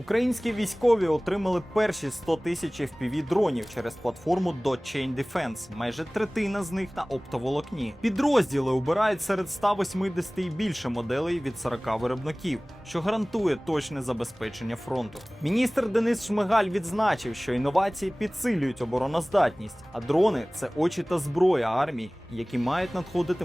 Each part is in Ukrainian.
Українські військові отримали перші 100 тисяч fpv дронів через платформу Chain Defense. Майже третина з них на оптоволокні. Підрозділи обирають серед 180 і більше моделей від 40 виробників, що гарантує точне забезпечення фронту. Міністр Денис Шмигаль відзначив, що інновації підсилюють обороноздатність, а дрони це очі та зброя армій, які мають надходити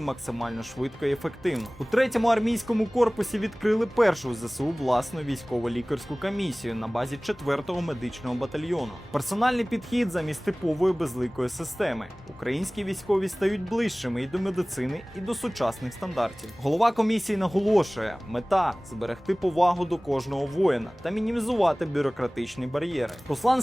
максимально швидко і ефективно. У третьому армійському корпусі відкрили першу ЗСУ власну військово-лікарську комісію на базі 4-го медичного батальйону. Персональний підхід замість типової безликої системи. Українські військові стають ближчими і до медицини, і до сучасних стандартів. Голова комісії наголошує: мета зберегти повагу до кожного воїна та мінімізувати бюрократичні бар'єри. Руслан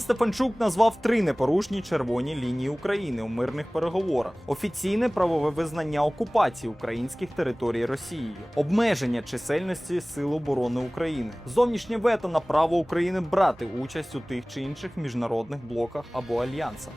Стефанчук назвав три непорушні червоні лінії України у мирних переговорах: офіційне правове визнання окупації українських територій Росією, обмеження чисельності Сил оборони України, зовнішнє вето на право України брати участь у тих чи інших міжнародних блоках або альянсах.